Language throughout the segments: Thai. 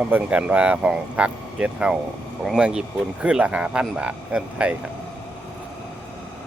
มาเบิ่งกันว่าห้องพักเกสเฮาของเมืองญี่ปุ่นคือละหาพันบาทเงินไทยครับ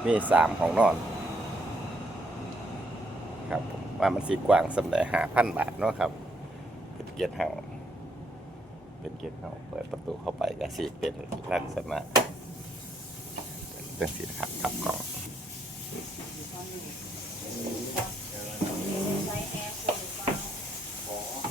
มีสามของนอน ครับผมว่ามันสีกว้างสำหรับหาพันบาทเนาะครับเป็นเกสเฮาเป็นเกสเฮาเปิดประตูเข้าไปก็สิเป็นลักษณะเป็นสีครับครับกล่อง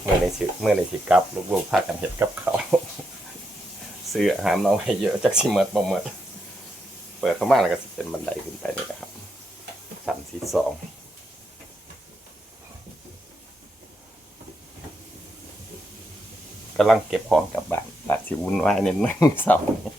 เมื่อในสิเมื่อในสิกลับลูกๆพากันเห็ดกับเขาวซื้ออาหารมาไว้เยอะจากสิเมดบ่เมดเปิดเข้ามาแล้วก็เป็นบันไดขึ้นไปนี่นะครับสันที่สองกำลังเก็บของกลับบ้านบาดสิวุ่นวายนิดนึงเสาร์นี้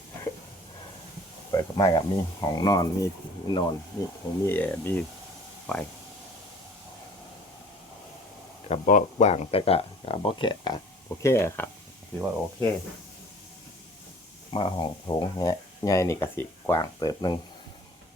เปิดเข้ามากับมีห้องนอนมีนอนมีของมีแอร์มีไฟ กับบ่กว้างแต่ก็กับบ่แค่ก็โอเคครับถือว่าโอเค มาห้องโถงเนี้ยใหญ่นี่ก็สิกว้างเติบหนึ่ง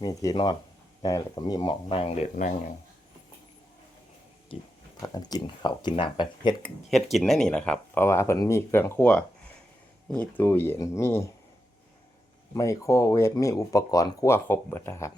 มีที่นอนใหญ่แล้วก็มีหมองนั่งเด็ดนั่งหยังกินพักกันกินเขากินน้ำไปเฮ็ดเฮ็ดกินได้นี่แหละครับ เพราะว่าเพิ่นมีเครื่องครัวมีตู้เย็นมีไมโครเวฟมีอุปกรณ์ครัวครบเบิดนะครับ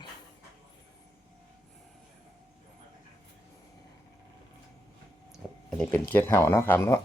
นี้เป็นเกล็ดเห่าเนาะครับเนาะ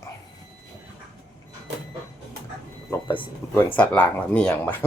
ลงไปเบิ่งสัตว์ล่างมามีอย่างบ้าง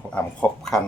ความครบคัน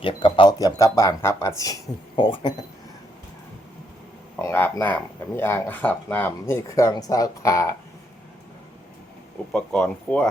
เก็บกระเป๋าเตรียมกลับบ้านครับอาชีพกของอาบน้ำก็มีอ่างอาบน้ำมีเครื่องซักผ้า อุปกรณ์ครัว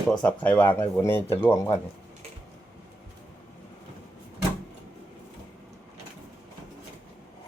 โทรศัพท์ใครวางไว้บนนี้จะล่วงก่อน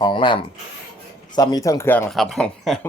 ห้องน้ำซ้ำมีเทั้งเครื่องครับห้องน้ำ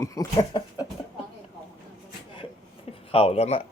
เข่าแล้วนะ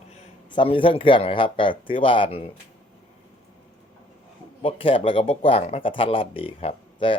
ซ้ำมีเทั้งเครื่องนะครับก็ถือว่านบ่แคบแล้วก็บ่กว้าง มันก็ทัดรัดดีครับ จะ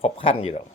ครบขั้นอยู่หรอก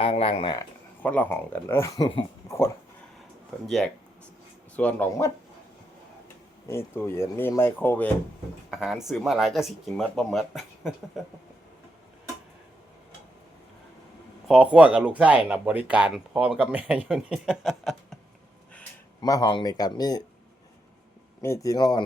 อ่างล้างหน้าคนละห้องกันเนอคนเพิ่นแยกส่วนออกมัดมีตู้เย็นมีไมโครเวฟอาหารซื้อมาหลายจะสิกินหมดบ่หมดพอขั้วกับลูกชายนะบริการพ่อมันกับแม่อยู่นี่มาห้องนี่กับมีมีที่นอน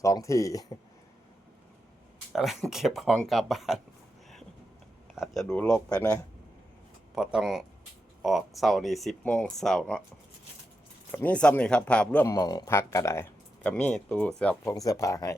สองทีกำลังเก็บของกลับบ้าน อาจจะดูโลกไปนะ พอต้องออกเสาร์นี่สิบโมงเสาร์เนาะก็มีซ้ำนี่ครับภาพร่วมหมองพักก็ได้ก็มีตู้เสื้อผงเสื้อผ้าให้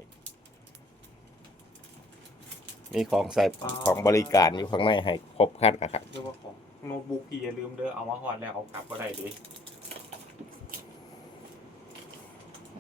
มีของใส่ของบริการอยู่ข้างในให้ครบครันนะครับเรียกว่าของโน้ตบุ๊กพี่อย่าลืมเด้อเอามาหอดแล้วเอากลับก็ได้ดิ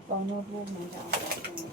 กองโน้ตบุ๊กมันจะเอาไปตรงนี้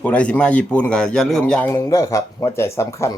ผู้ใดสิมาญี่ปุ่นก็อย่าลืมอย่างหนึ่งเด้อครับหัวใจสำคัญ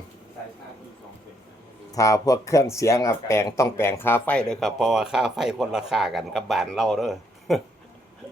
ถ้าพวกเครื่องเสียงอะแปลงต้องแปลงค่าไฟเด้อครับ เพราะว่าค่าไฟคนละค่ากันกับบ้านเราเด้อ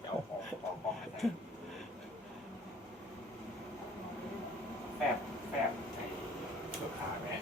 เอาของของของมาใส่แฟบแฟบใส่เสื้อผ้าแม่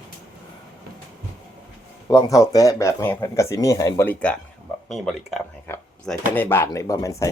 รองเท้าแตะแบบนี้เพิ่นก็สิมีให้บริการครับมีบริการให้ครับ ใส่แค่ในบ้านนี่บ่แม่นใส่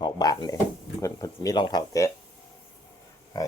นอกบ้านนี่เพิ่นเพิ่นสิมีรองเท้าแตะให้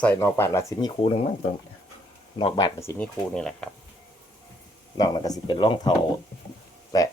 ใส่นอกบ้านอาจสิมีคู่หนึงมั้งตรงนี้ นอกบานก็สิมีคู่นี่แหละครับนอกนั้นก็สิเป็นร่องเทาแตะ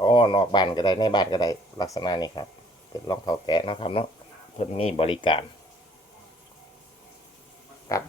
อ๋อนอกบ้านก็ได้ในบ้านก็ได้ลักษณะนี้ครับเป็นร่องเทาแตะนะครับเนาะเพิ่นมีบริการครับ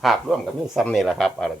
ภาพร่วมกับมีซ้ำนี่แหละครับอะไร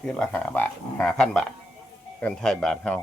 คือละหาบาทหาพันบาทเงินไทยบาทเฮา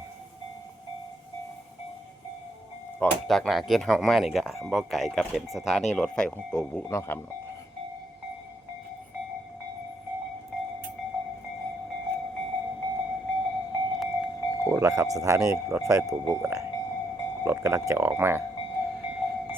ออกจากหนาเกตเฮามานี่ก็บ่ไก่ก็เป็นสถานีรถไฟของตัวบุเนาะครับโอ้ละครับสถานีรถไฟตัวบุก็ไรรถกำลังจะออกมา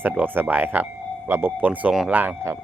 สะดวกสบายครับ ระบบปนทรงล่างครับ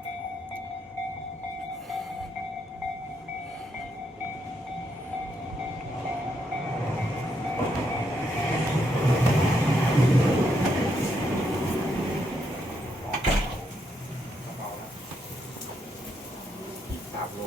สามโล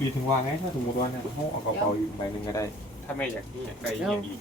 ดีถึงว่าไงถ้าสมมติว่าเนี่ยเขาเอากระเป๋าอีกใบหนึ่งก็ได้ ถ้าแม่อยากนี่อยากได้อยังอีก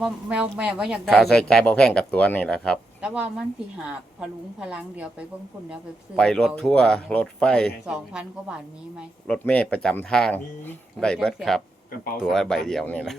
ว่าแมวแม่ว่าอยากได้ค่าใช้จ่ายบ่แพงกับตัวนี่แหละครับ แต่ว่ามันสิหาบพลุงพลังเดียวไปเบิ่งคุณแล้วไปซื้อไปรถทั่วร์รถไฟ สองพันกว่าบาทมีไหมรถเมล์ประจำทางมีได้เบิดครับ กระเป๋าตัวใบเดียวนี่นะ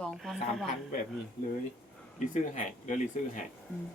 สองพันกสามว่าพับานทแบบนี้เลยรีซื้อให้เดี๋ยวรีซื้อให้อืม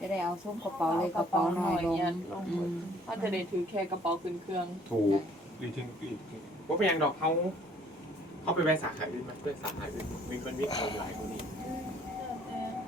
จะได้เอาส้มกระเป๋าเลยกระเป๋าหน่อยลงลงอืมถ้าจะได้ถือแค่กระเป๋าขึ้นเครื่องถูกรีถึงรีถึงว่าเป็นยังดอกเขาเขาไปแวะสาขาอื่นไหมเพื่อสาขาอื่นมีคนวิ่งเอาหลายคนนี้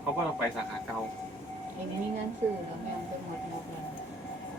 เขาก็ลองไปสาขาเก่าเองมีเงินซื้อแล้วแม่ไปหมดหมดเลย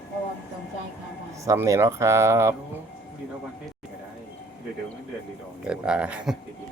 เพราะว่าต้องจ่ายค่าบ้านซ้ำนี่เนาะครับ แล้วดีแล้ววันให้ก็ได้ เดือนเดือนเดือนหรือดอก บ๊ายบายได้